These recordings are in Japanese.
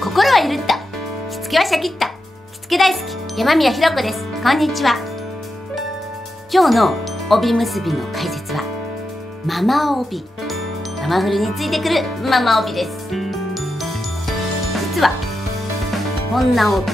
心はゆるった。しつけはシャキッた。しつけ大好き。山宮ひろ子です。こんにちは。今日の帯結びの解説はママ帯。ママフルについてくるママ帯です。実はこんな帯。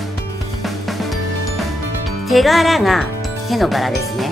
手柄が手の柄ですね。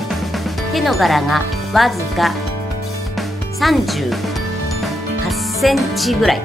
手の柄がわずか38センチぐらい。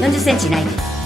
40センチないです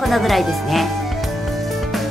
このぐらいですね。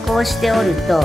こうして折ると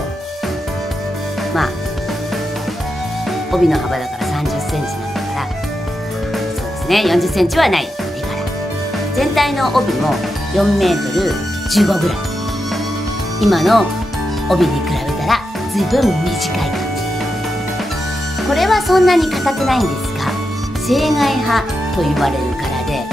まあ帯の幅だから30センチなんだからそうですね。40センチはない。手柄全体の帯も4メートル15ぐらい。今の帯に比べたら随分短い感じ。これはそんなに硬くないんですが正外派と言われるからで、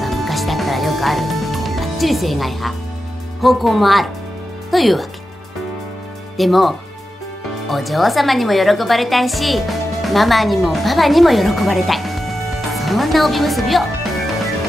まあ、昔だったらよくあるばっちり正外派方向もあるというわけ。でもお嬢様にも喜ばれたいしママにもパパにも喜ばれたい。そんな帯結びを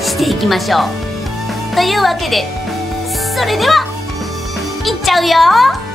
していきましょう。というわけでそれではいっちゃうよ。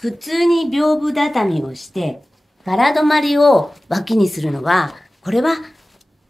普通に屏風畳をして、柄止まりを脇にするのは、これは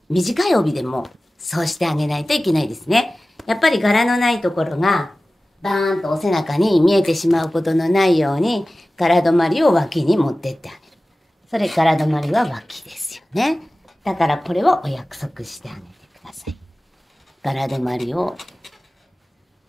短い帯でもそうしてあげないといけないですね。やっぱり柄のないところが、バーンとお背中に見えてしまうことのないように、柄止まりを脇に持ってってあげる。それ柄止まりは脇ですよね。だからこれをお約束してあげてください。柄止まりを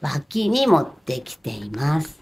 脇に持ってきています。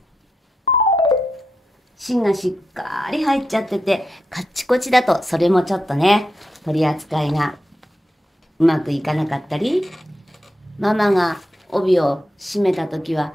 芯がしっかり入っちゃってて、カッチコチだと、それもちょっとね、取り扱いがうまくいかなかったり、ママが帯を締めた時は、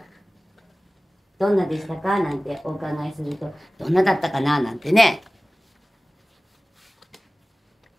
どんなでしたか？なんてお伺いすると、どんなだったかな？なんてね。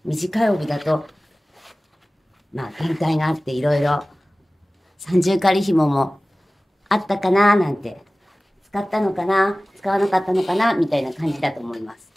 短い帯だと、まあ、限界があっていろいろ、三重仮紐もあったかな？なんて使ったのかな？使わなかったのかな？みたいな感じだと思います。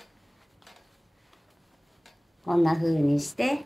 こんな風にして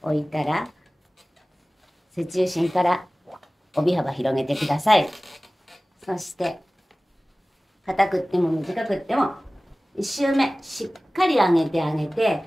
置いたら、背中心から帯幅広げてください。そして、硬くっても短くっても、一周目しっかり上げてあげて、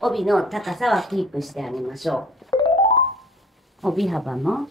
帯の高さはキープしてあげましょう。帯幅も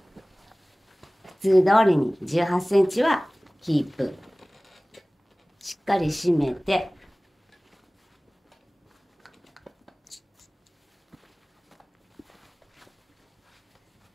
普通通りに18センチはキープ。しっかり締めて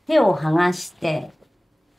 手を剥がして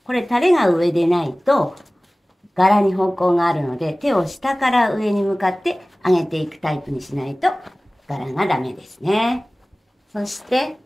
これタレが上でないと柄に方向があるので手を下から上に向かって上げていくタイプにしないと柄がダメですね。そして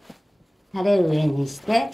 タレ上にして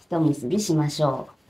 一結びしましょう。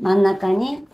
真ん中に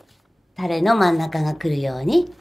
タレの真ん中が来るように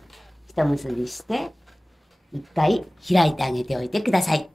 一結びして一回開いてあげておいてください。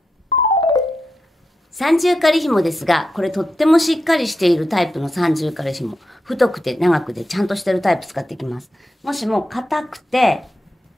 三重仮紐ですが、これとってもしっかりしているタイプの三重仮紐。太くて長くてちゃんとしてるタイプ使ってきます。もしも硬くて、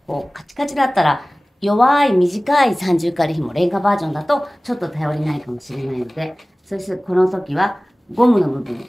こうカチカチだったら弱い短い三重仮紐、レンガバージョンだとちょっと頼りないかもしれないので、そしてこの時はゴムの部分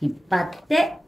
引っ張って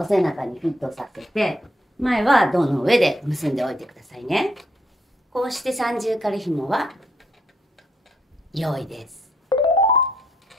お背中にフィットさせて、前は胴の上で結んでおいてくださいね。こうして三重仮紐は用意です。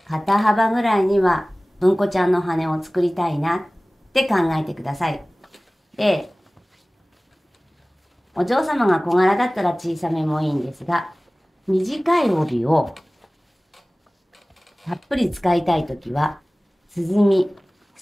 肩幅ぐらいにはうんこちゃんの羽を作りたいなって考えてください。で、お嬢様が小柄だったら小さめもいいんですが、短い帯をたっぷり使いたいときは、鼓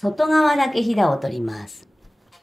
外側だけひだを取ります。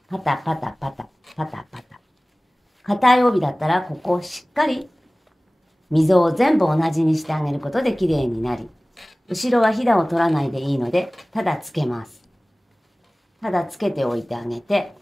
パタパタパタ、パタパタ。硬い帯だったら、ここをしっかり、溝を全部同じにしてあげることで綺麗になり、後ろはひだを取らないでいいので、ただつけます。ただつけておいてあげて、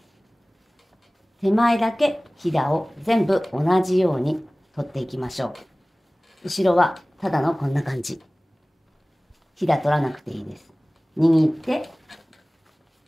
手前だけひだを全部同じように取っていきましょう。後ろはただのこんな感じ。ひだ取らなくていいです。握って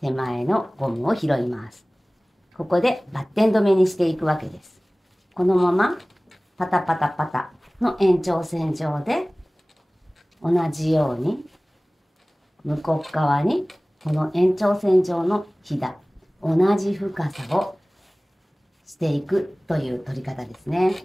手前のゴムを拾います。ここでバッテン止めにしていくわけです。このままパタパタパタの延長線上で同じように向こう側にこの延長線上のひだ同じ深さをしていくという取り方ですね。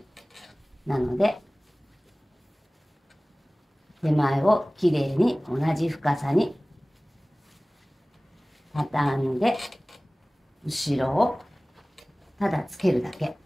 なので手前をきれいに同じ深さに畳んで後ろをただつけるだけ。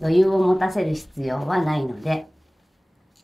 余裕を持たせる必要はないので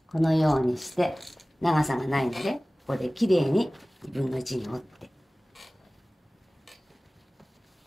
このようにして長さがないのでここできれいに2分の1に折って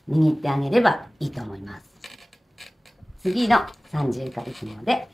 握ってあげればいいと思います。次の三重仮紐で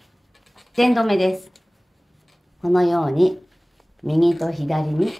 点止めです。このように右と左に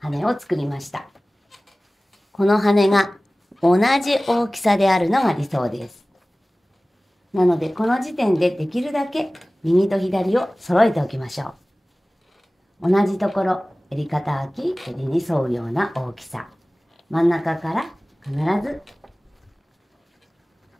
羽を作りました。この羽が同じ大きさであるのが理想です。なので、この時点でできるだけ右と左を揃えておきましょう。同じところ、襟肩空き、襟に沿うような大きさ。真ん中から必ず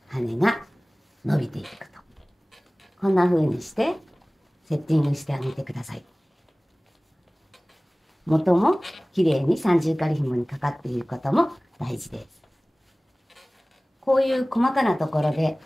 羽が伸びていくと。こんな風にしてセッティングしてあげてください。元もきれいに三重仮紐にかかっていることも大事です。こういう細かなところで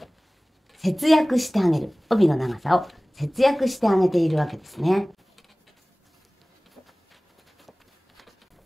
節約してあげる。帯の長さを節約してあげているわけですね。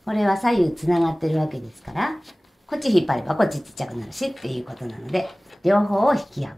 これは左右つながってるわけですから、こっち引っ張ればこっちちっちゃくなるしっていうことなので、両方を引き合う。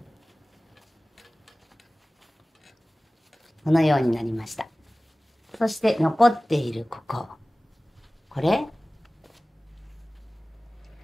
このようになりました。そして残っているここ。これ？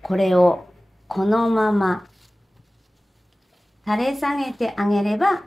これをこのまま垂れ下げてあげれば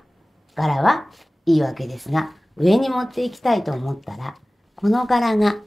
柄はいいわけですが、上に持っていきたいと思ったら、この柄が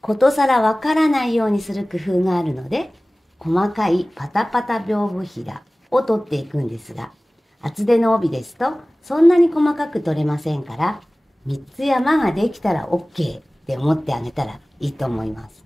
ことさらわからないようにする工夫があるので、細かいパタパタ屏風ひだを取っていくんですが、厚手の帯ですとそんなに細かく取れませんから、3つ山ができたら OK って思ってあげたらいいと思います。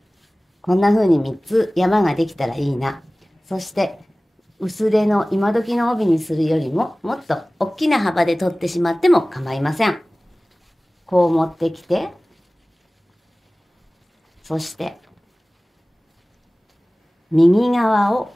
こんな風に3つ山ができたらいいな。そして、薄手の今時の帯にするよりも、もっと大きな幅で取ってしまっても構いません。こう持ってきて、そして、右側を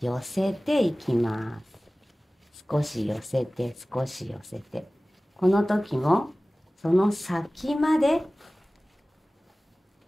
寄せていきます。少し寄せて、少し寄せて。この時もその先まで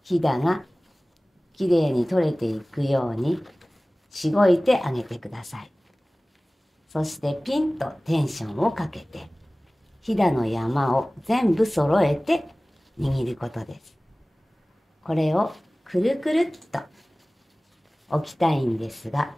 ひだがきれいに取れていくようにしごいてあげてください。そしてピンとテンションをかけてひだの山を全部揃えて握ることです。これをくるくるっと置きたいんですが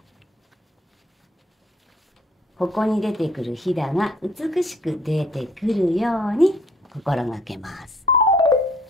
ここに出てくるひだが美しく出てくるように心がけます。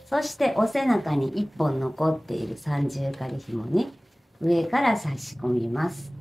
そしてお背中に1本残っている三重仮紐に上から差し込みます。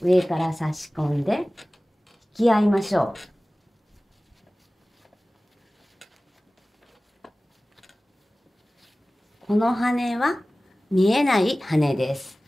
上から差し込んで引き合いましょう。この羽は見えない羽です。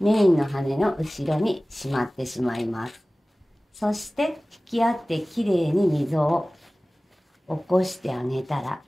メインの羽の後ろにしまってしまいます。そして引き合ってきれいに溝を起こしてあげたら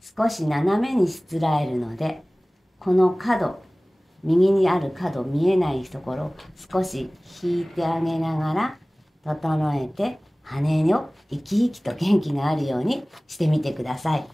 少し斜めにしつらえるのでこの角右にある角見えないところ少し引いてあげながら整えて羽を生き生きと元気があるようにしてみてください。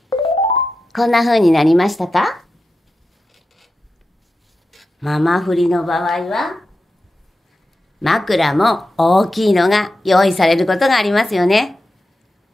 こんな風になりましたか？ママ振りの場合は枕も大きいのが用意されることがありますよね。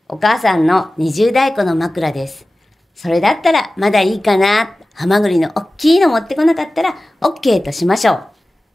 お母さんの二重太鼓の枕です。それだったらまだいいかな。ハマグリの大きいの持ってこなかったら OK としましょう。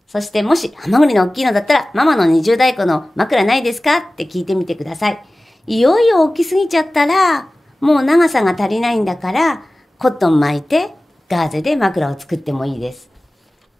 そしてもしハマグリの大きいのだったらママの20代個の枕ないですかって聞いてみてください。いよいよ大きすぎちゃったらもう長さが足りないんだからコットン巻いてガーゼで枕を作ってもいいです。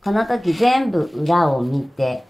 この時全部裏を見て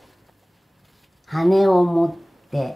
羽を持って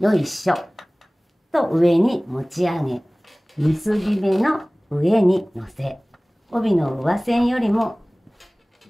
よいしょと上に持ち上げ結び目の上に乗せ帯の上線よりも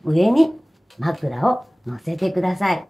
上に枕を乗せてください。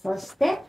そして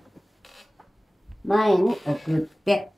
前に送って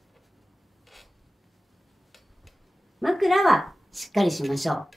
枕はしっかりしましょう。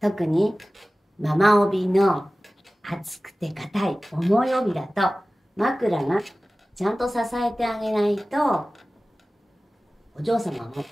特にママ帯の厚くて硬い重い帯だと枕がちゃんと支えてあげないとお嬢様も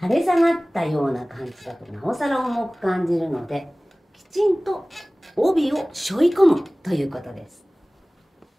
垂れ下がったような感じだとなおさら重く感じるのできちんと帯を背負い込むということです。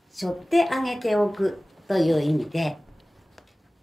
背負ってあげておくという意味で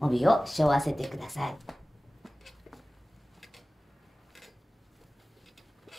帯を背負わせてください。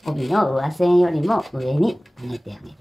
帯の上線よりも上に上げてあげる。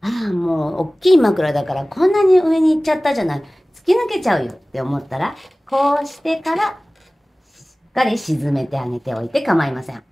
ああ、もう大きい枕だからこんなに上に行っちゃったじゃない。突き抜けちゃうよって思ったら、こうしてからしっかり沈めてあげておいて構いません。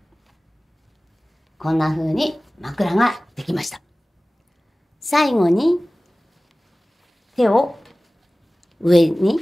こんな風に枕ができました。最後に手を上に、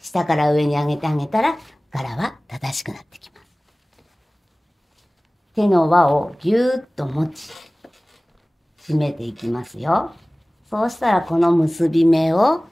下から上に上げてあげたら柄は正しくなってきます。手の輪をぎゅーっと持ち、締めていきますよ。そうしたらこの結び目を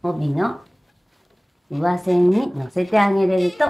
帯の上線に乗せてあげれると、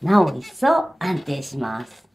なお一層安定します。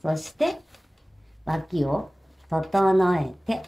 そして、脇を整えて、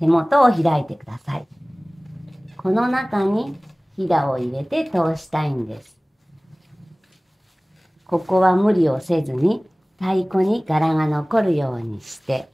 手元を開いてください。この中にひだを入れて通したいんです。ここは無理をせずに太鼓に柄が残るようにして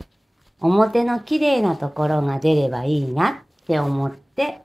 表の綺麗なところが出ればいいなって思って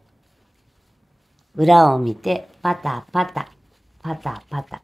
裏を見てパタパタパタパタ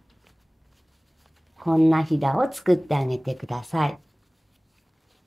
こんなひだを作ってあげてください。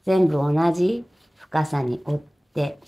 全部同じ深さに折ってで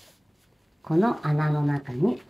この穴の中に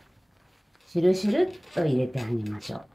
シュルシュルっと入れてあげましょう。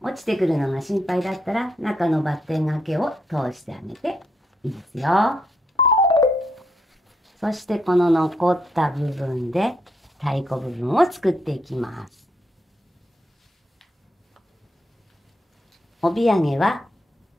落ちてくるのが心配だったら中のバッテン掛けを通してあげていいですよ。そしてこの残った部分で太鼓部分を作っていきます。帯揚げは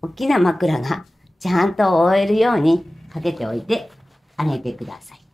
大きな枕がちゃんと覆えるようにかけておいてあげてください。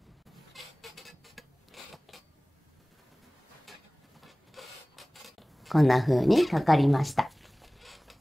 こんな風にかかりました。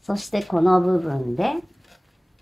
そしてこの部分で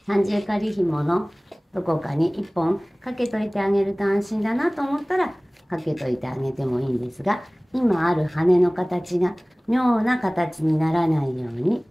三重仮紐のどこかに1本かけといてあげると安心だなと思ったらかけといてあげてもいいんですが今ある羽の形が妙な形にならないように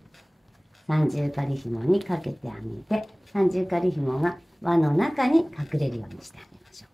三重仮紐にかけてあげて三重仮紐が輪の中に隠れるようにしてあげましょう。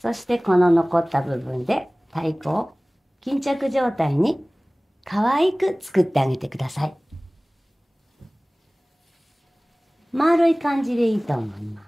そしてこの残った部分で太鼓を巾着状態に可愛く作ってあげてください。丸い感じでいいと思います。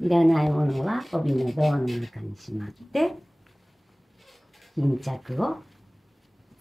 いらないものは帯の胴の中にしまって巾着を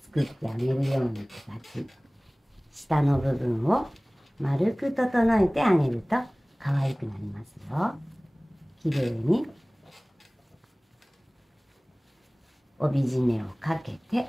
作ってあげるような形下の部分を丸く整えてあげると可愛くなりますよ。きれいに帯締めをかけて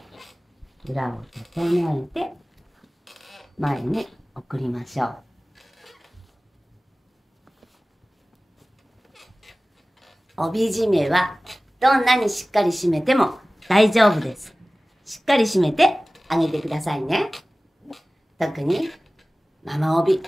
裏を整えて前に送りましょう。帯締めはどんなにしっかり締めても大丈夫です。しっかり締めてあげてくださいね。特にママ帯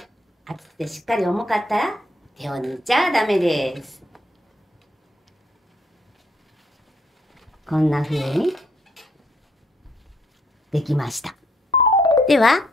厚くてしっかり重かったら手を抜いちゃダメです。こんな風にできました。では、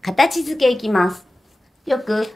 形付けいきます。よく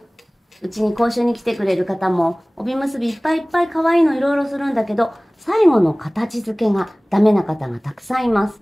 うちに講習に来てくれる方も、帯結びいっぱいいっぱい可愛いのいろいろするんだけど、最後の形付けがダメな方がたくさんいます。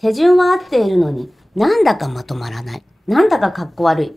手順は合っているのに、なんだかまとまらない。なんだかかっこ悪い。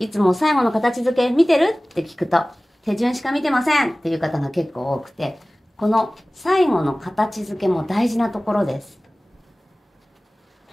いつも最後の形付け見てる？って聞くと、手順しか見てませんっていう方が結構多くて、この最後の形付けも大事なところです。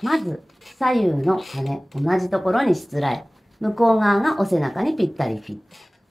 まず、左右の羽、同じところにしつらえ。向こう側がお背中にぴったりフィット。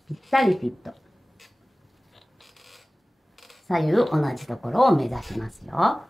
ぴったりフィット。左右同じところを目指しますよ。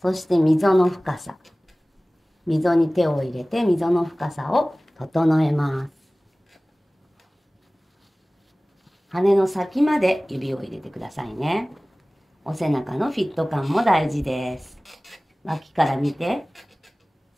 そして溝の深さ。溝に手を入れて溝の深さを整えます。羽の先まで指を入れてくださいね。お背中のフィット感も大事です。脇から見て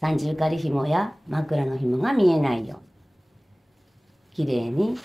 三重仮紐や枕の紐が見えないようきれいに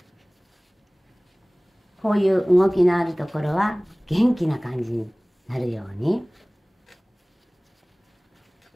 こういう動きのあるところは元気な感じになるように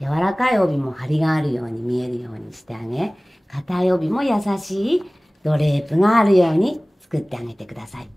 柔らかい帯も張りがあるように見えるようにしてあげ硬い帯も優しいドレープがあるように作ってあげてください。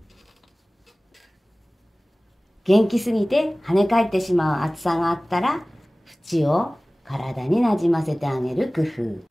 元気すぎて跳ね返ってしまう厚さがあったら縁を体になじませてあげる工夫。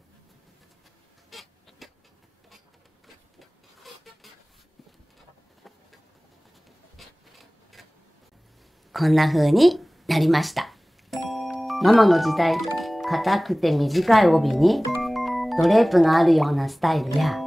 こんな風になりました。ママの時代硬くて短い帯にドレープがあるようなスタイルや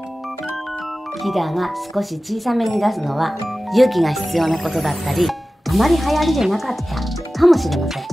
ひだが少し小さめに出すのは勇気が必要なことだったりあまり流行りでなかったかもしれません。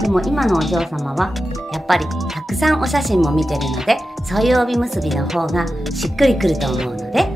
でも今のお嬢様はやっぱりたくさんお写真も見てるのでそういう帯結びの方がしっくりくると思うので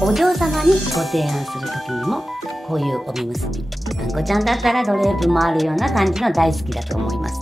お嬢様にご提案する時にもこういう帯結び。あんこちゃんだったらドレープもあるような感じの大好きだと思います。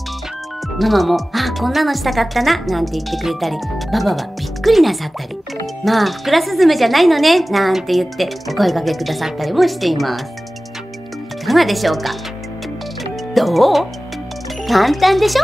ママも「あこんなのしたかったな」なんて言ってくれたりババはびくりなさったり「まあふくらすずめじゃないのね」なんて言ってお声掛けくださったりもしています。いかがでしょうか？どう？簡単でしょ？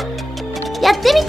やってみて